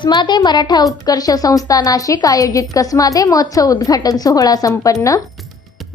कसमादे मराठा उत्कर्ष संस्था नाशिक आयोजित कसमादे महोत्सव उद्घाटन सोहळा संपन्न.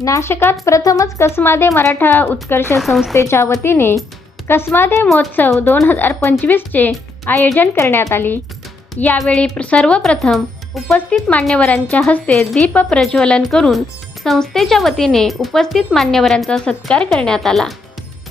नाशकात प्रथमच कसमादे मराठा उत्कर्ष संस्थेच्या वतीने कसमादे महोत्सव दोन हजार पंचवीसचे आयोजन करण्यात आले. यावेळी सर्वप्रथम उपस्थित मान्यवरांच्या हस्ते दीप प्रज्वलन करून संस्थेच्या वतीने उपस्थित मान्यवरांचा सत्कार करण्यात आला.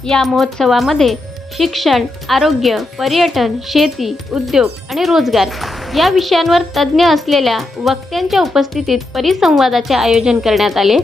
या महोत्सवामध्ये शिक्षण आरोग्य पर्यटन शेती उद्योग आणि रोजगार या विषयांवर तज्ज्ञ असलेल्या वक्त्यांच्या उपस्थितीत परिसंवादाचे आयोजन करण्यात आले.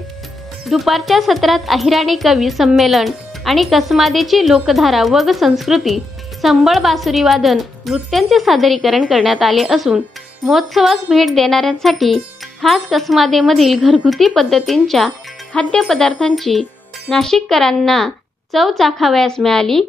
दुपारच्या सत्रात अहिराणी कवी संमेलन आणि कसमादेची लोकधारा वग संस्कृती संबळ बासुरी वादन नृत्यांचे सादरीकरण करण्यात आले असून महोत्सवास भेट देणाऱ्यांसाठी खास कसमादेमधील घरगुती पद्धतींच्या खाद्यपदार्थांची नाशिककरांना चव चाखावयास मिळाली.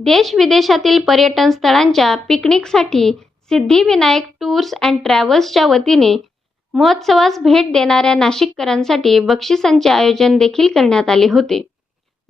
देश विदेशातील पर्यटन स्थळांच्या पिकनिकसाठी सिद्धिविनायक टूर्स अँड ट्रॅव्हल्सच्या वतीने महोत्सवास भेट देणाऱ्या नाशिककरांसाठी बक्षिसांचे आयोजन देखील करण्यात आले होते.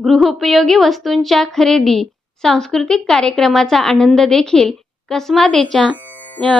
गृहोपयोगी वस्तूंच्या खरेदी सांस्कृतिक कार्यक्रमाचा आनंद देखील कसमादेच्या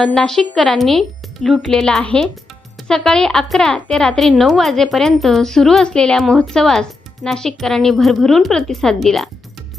नाशिककरांनी लुटलेला आहे. सकाळी अकरा ते रात्री नऊ वाजेपर्यंत सुरू असलेल्या महोत्सवास नाशिककरांनी भरभरून प्रतिसाद दिला.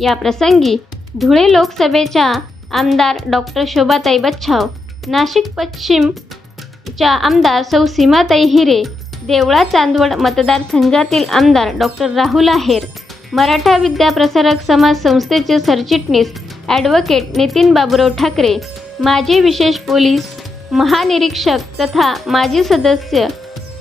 या प्रसंगी धुळे लोकसभेच्या आमदार डॉक्टर शोभाताई बच्छाव नाशिक पश्चिमच्या आमदार सौ सीमाताई हिरे देवळा चांदवड मतदारसंघातील आमदार डॉक्टर राहुल आहेर मराठा विद्या प्रसारक समाज संस्थेचे सरचिटणीस ॲडव्होकेट नितीन बाबुराव ठाकरे माजी विशेष पोलीस महानिरीक्षक तथा माजी सदस्य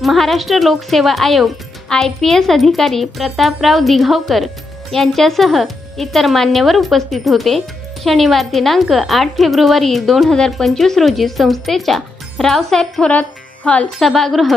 महाराष्ट्र लोकसेवा आयोग आय पी एस अधिकारी प्रतापराव दिघावकर यांच्यासह इतर मान्यवर उपस्थित होते. शनिवार दिनांक आठ फेब्रुवारी दोन हजार पंचवीस रोजी संस्थेच्या रावसाहेब थोरात हॉल सभागृह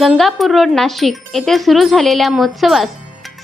गंगापूर रोड नाशिक येथे सुरू झालेल्या महोत्सवास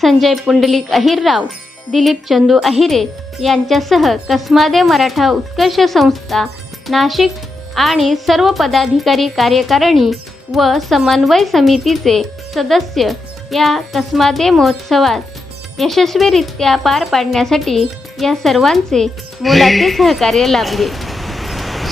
संजय पुंडलिक अहिरराव दिलीप चंदू अहिरे यांच्यासह कसमादे मराठा उत्कर्ष संस्था नाशिक आणि सर्व पदाधिकारी कार्यकारिणी व समन्वय समितीचे सदस्य या कसमादे महोत्सवात यशस्वीरित्या पार पाडण्यासाठी या सर्वांचे मोलाचे सहकार्य लाभले.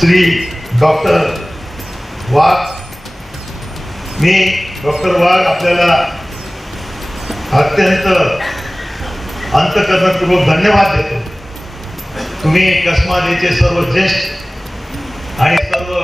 श्री डॉक्टर वाघ. मी डॉक्टर वाघ आपल्याला अत्यंत अंतकरणपूर्वक धन्यवाद देतो. तुम्ही कसमादेचे सर्व ज्येष्ठ आणि सर्व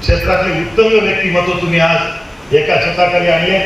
क्षेत्रातले उत्तम व्यक्तिमत्व तुम्ही आज एका छताखाली आणले.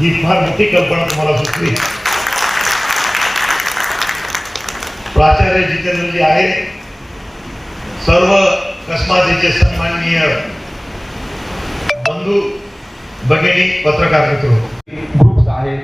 ही फार मोठी कल्पना तुम्हाला सुचली. प्राचार्य जितेंद्रजी आहे. सर्व कसमातीचे सन्माननीय बंधू भगिनी पत्रकार मित्र. ग्रुप्स आहेत.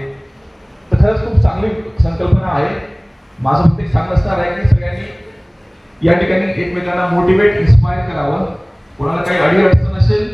तर खरंच खूप चांगली संकल्पना आहे. माझं फक्त सांगणं असणार आहे की सगळ्यांनी या ठिकाणी एकमेकांना मोटिवेट इन्स्पायर करावं. कोणाला काही अडी अडचण असेल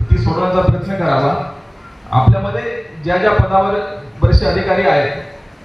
तर ती सोडवण्याचा प्रयत्न करावा. आपल्यामध्ये ज्या ज्या पदावर बरेचसे अधिकारी आहेत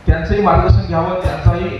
त्यांचंही मार्गदर्शन घ्यावं त्यांचाही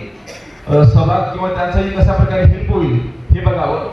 अ, सहभाग किंवा त्यांचाही कशा प्रकारे हेल्प होईल हे बघावं.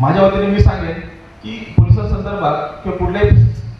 माझ्या वतीने मी सांगेन की पोलिसांसंदर्भात किंवा कुठल्याही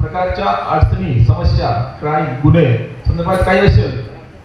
प्रकारच्या अडचणी समस्या क्राईम गुन्हे संदर्भात काही असेल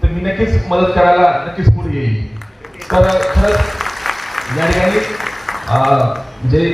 तर मी नक्कीच मदत करायला नक्कीच पुढे येईल. तर खरंच या ठिकाणी जे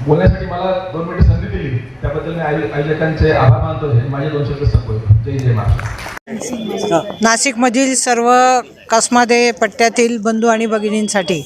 बोलण्यासाठी मला दोन मिनिटं संधी दिली त्याबद्दल मी आयोजकांचे आभार मानतो माझे दोन शब्द संपवतो. जय जय महाराष्ट्र. नाशिकमधील सर्व कसमादे पट्ट्यातील बंधू आणि भगिनींसाठी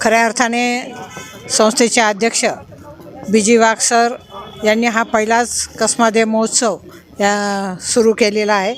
खऱ्या अर्थाने संस्थेचे अध्यक्ष बी जी वाघ सर यांनी हा पहिलाच कसमादे महोत्सव या सुरू केलेला आहे.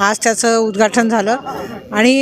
आज त्याचं उद्घाटन झालं आणि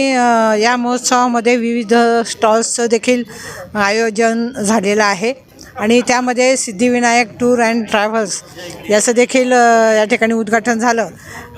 या महोत्सवामध्ये विविध स्टॉल्सचं देखील आयोजन झालेलं आहे. आणि त्यामध्ये सिद्धिविनायक टूर अँड ट्रॅव्हल्स याचं देखील या ठिकाणी उद्घाटन झालं.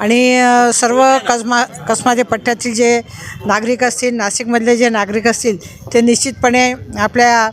आणि सर्व कसमा कसमाचे पट्ट्यातील जे नागरिक असतील नाशिकमधले जे नागरिक असतील ते निश्चितपणे आपल्या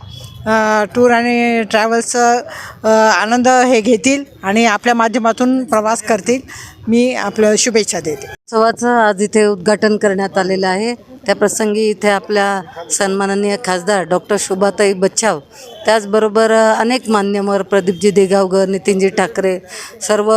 टूर आणि ट्रॅव्हल्सचं आनंद हे घेतील आणि आपल्या माध्यमातून प्रवास करतील. मी आपल्या शुभेच्छा देते. उत्सवाचं आज इथे उद्घाटन करण्यात आलेलं आहे. त्या प्रसंगी इथे आपल्या सन्माननीय खासदार डॉक्टर शोभाताई बच्छाव त्याचबरोबर अनेक मान्यवर प्रदीपजी देगावकर नितीनजी ठाकरे सर्व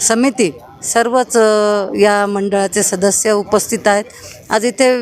समिती सर्वच या मंडळाचे सदस्य उपस्थित आहेत. आज इथे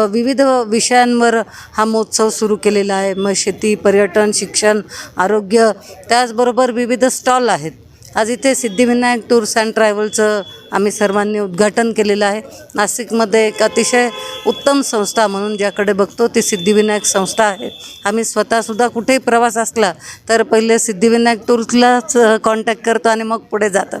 विविध विषयांवर हा महोत्सव सुरू केलेला आहे. मग शेती पर्यटन शिक्षण आरोग्य त्याचबरोबर विविध स्टॉल आहेत. आज इथे सिद्धिविनायक टूर्स अँड ट्रॅव्हलचं आम्ही सर्वांनी उद्घाटन केलेलं आहे. नाशिकमध्ये एक अतिशय उत्तम संस्था म्हणून ज्याकडे बघतो ती सिद्धिविनायक संस्था आहे. आम्ही स्वतःसुद्धा कुठेही प्रवास असला तर पहिले सिद्धिविनायक टूर्सलाच कॉन्टॅक्ट करतो आणि मग पुढे जातात.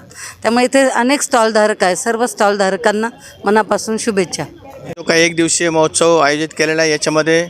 त्यामुळे इथे अनेक स्टॉलधारक आहेत. सर्व स्टॉलधारकांना मनापासून शुभेच्छा. जो काही एक दिवसीय महोत्सव आयोजित केलेला आहे याच्यामध्ये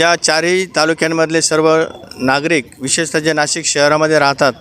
या चारही तालुक्यांमधले सर्व नागरिक विशेषतः जे नाशिक शहरामध्ये राहतात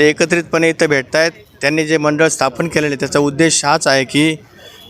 ते एकत्रितपणे इथं भेटत आहेत त्यांनी जे मंडळ स्थापन केलेले त्याचा उद्देश हाच आहे की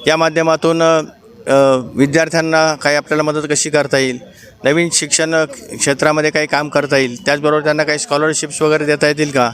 या माध्यमातून विद्यार्थ्यांना काही आपल्याला मदत कशी करता येईल नवीन शिक्षण क्षेत्रामध्ये काही काम करता येईल त्याचबरोबर त्यांना काही स्कॉलरशिप्स वगैरे देता येतील का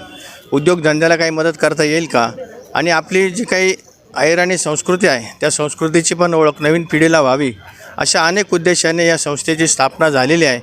उद्योगधंद्याला काही मदत करता येईल का आणि आपली जी काही आणि संस्कृती आहे त्या संस्कृतीची पण ओळख नवीन पिढीला व्हावी अशा अनेक उद्देशाने या संस्थेची स्थापना झालेली आहे.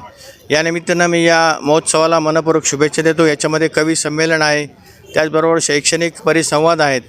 या निमित्तानं मी या महोत्सवाला मनपूर्वक शुभेच्छा देतो. याच्यामध्ये कवी संमेलन आहे त्याचबरोबर शैक्षणिक परिसंवाद आहेत.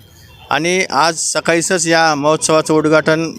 आणि आज सकाळीच या महोत्सवाचं उद्घाटन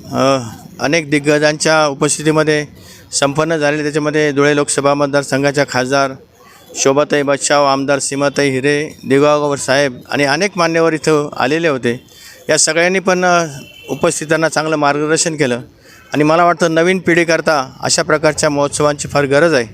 अनेक दिग्गजांच्या उपस्थितीमध्ये संपन्न झालेले त्याच्यामध्ये धुळे लोकसभा मतदारसंघाच्या खासदार शोभाताई बच्चाव आमदार सीमाताई हिरे देगावकर साहेब आणि अनेक मान्यवर इथं आलेले होते. या सगळ्यांनी पण उपस्थितांना चांगलं मार्गदर्शन केलं. आणि मला वाटतं नवीन पिढीकरता अशा प्रकारच्या महोत्सवांची फार गरज आहे.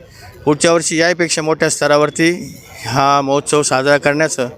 पुढच्या वर्षी यापेक्षा मोठ्या स्तरावरती हा महोत्सव साजरा करण्याचं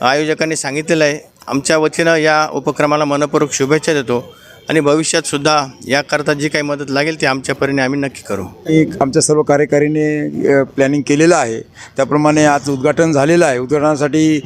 आयोजकांनी सांगितलेलं आहे. आमच्या वतीनं या उपक्रमाला मनपूर्वक शुभेच्छा देतो. आणि भविष्यातसुद्धा याकरता जी काही मदत लागेल ती आमच्या परीने आम्ही नक्की करू. एक आमच्या सर्व कार्यकारीने प्लॅनिंग केलेलं आहे. त्याप्रमाणे आज उद्घाटन झालेलं आहे. उद्घाटनासाठी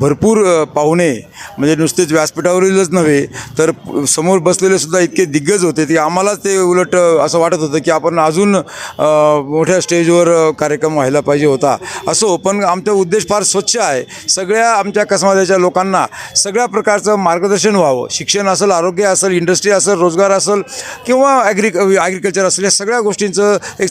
भरपूर पाहुणे म्हणजे नुसतेच व्यासपीठावरीलच नव्हे तर समोर बसलेलेसुद्धा इतके दिग्गज होते की आम्हालाच ते उलट असं वाटत होतं की आपण अजून मोठ्या स्टेजवर कार्यक्रम व्हायला पाहिजे होता. असो पण आमचा उद्देश फार स्वच्छ आहे. सगळ्या आमच्या कसमाद्याच्या लोकांना सगळ्या प्रकारचं मार्गदर्शन व्हावं. शिक्षण असेल आरोग्य असेल इंडस्ट्री असेल रोजगार असेल किंवा ॲग्री ॲग्रिकल्चर असेल या सगळ्या गोष्टींचं एक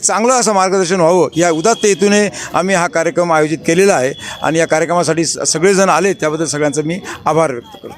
चांगलं असं मार्गदर्शन व्हावं. या उदात्त हेतूने आम्ही हा कार्यक्रम आयोजित केलेला आहे आणि या कार्यक्रमासाठी स- सगळेजण आले त्याबद्दल सगळ्यांचं मी आभार व्यक्त करतो.